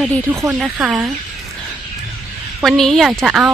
วัสดีทุกคนนะคะ วันนี้อยากจะเอา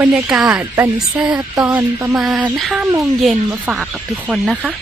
บรรยากาศปันแซบตอนประมาณห้าโมงเย็นมาฝากกับทุกคนนะคะ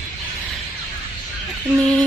วันนี้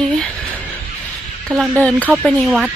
กำลังเดินเข้าไปในวัด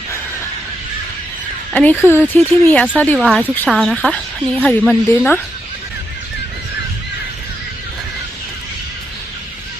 อันนี้คือที่ที่มีอาซาดิวาทุกเช้านะคะอันนี้ฮาริมันดินเนาะ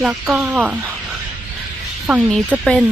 แล้วก็ฝั่งนี้จะเป็น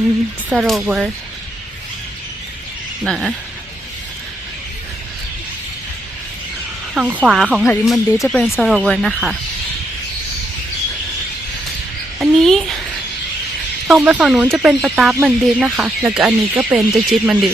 สโรเวอร์ นะทางขวาของฮาริมันดีจะเป็นสโรเวอร์นะคะ อันนี้ตรงไปฝั่งนู้นจะเป็นประตับมันดีนะคะ แล้วก็อันนี้ก็เป็นจจิตมันดี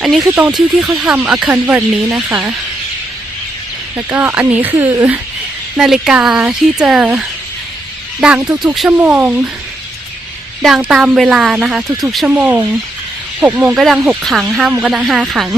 อันนี้คือตรงที่ที่เขาทำอาคันวันนี้นะคะ แล้วก็อันนี้คือนาฬิกาที่จะดังทุกๆชั่วโมง ดังตามเวลานะคะ ทุกๆ ชั่วโมงหกโมงก็ดังหกครั้งห้าโมงก็ดังห้าครั้ง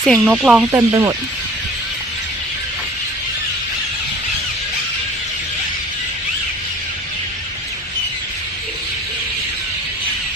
เสียงนกร้องเต็มไปหมด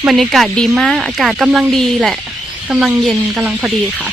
บรรยากาศดีมาก อากาศกำลังดีแหละกำลังเย็นกำลังพอดีค่ะ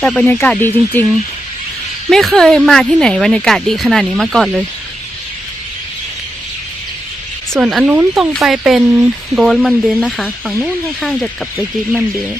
แต่บรรยากาศดีจริง ๆ ไม่เคยมาที่ไหนบรรยากาศดีขนาดนี้มาก่อนเลย ส่วนอันนู้นตรงไปเป็นโกลมันเดนนะคะ ฝั่งนู้นข้างๆจะกับเจจิตมันเดน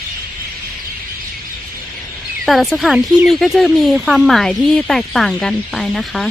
แต่ละสถานที่นี้ก็จะมีความหมายที่แตกต่างกันไปนะคะ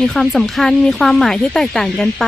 มีความสำคัญมีความหมายที่แตกต่างกันไป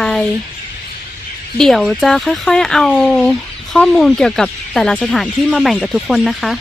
เดี๋ยวจะค่อยๆเอาข้อมูลเกี่ยวกับแต่ละสถานที่มาแบ่งกับทุกคนนะคะ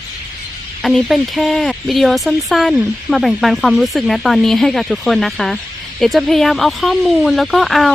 อันนี้เป็นแค่วิดีโอสั้นๆ มาแบ่งปันความรู้สึกนะตอนนี้ให้กับทุกคนนะคะ เดี๋ยวจะพยายามเอาข้อมูลแล้วก็เอา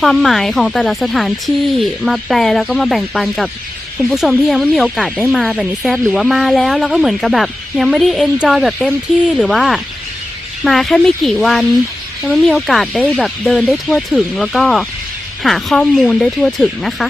ความหมายของแต่ละสถานที่มาแปลแล้วก็มาแบ่งปันกับคุณผู้ชมที่ยังไม่มีโอกาสได้มาแบบนี้แซบหรือว่ามาแล้ว แล้วก็เหมือนกับแบบ ยังไม่ได้เอนจอยแบบเต็มที่หรือว่า มาแค่ไม่กี่วัน ยังไม่มีโอกาสได้แบบเดินได้ทั่วถึง แล้วก็หาข้อมูลได้ทั่วถึงนะคะ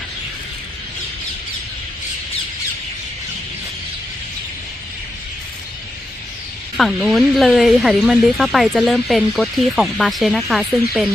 ฝั่งนู้นเลยหาริมันดีเข้าไปจะเริ่มเป็นกฎที่ของบาเชนะคะ ซึ่งเป็น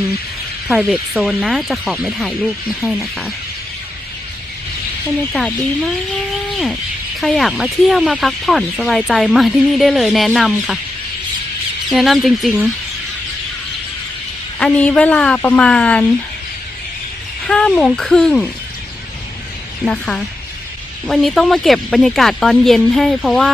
private zone นะ จะขอไม่ถ่ายรูปให้นะคะบรรยากาศดีมาก ใครอยากมาเที่ยวมาพักผ่อนสบายใจมาที่นี่ได้เลยแนะนำค่ะ แนะนำจริงๆ อันนี้เวลาประมาณห้าโมงครึ่งนะคะ วันนี้ต้องมาเก็บบรรยากาศตอนเย็นให้เพราะว่า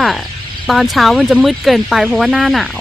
ตอนเช้ามันจะมืดเกินไปเพราะว่าหน้าหนาว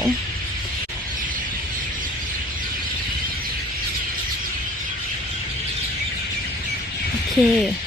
โอเค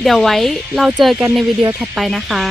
เดี๋ยวไว้เราเจอกันในวิดีโอถัดไปนะคะ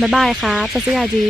บ๊ายบายค่ะซัสดีค่ะจี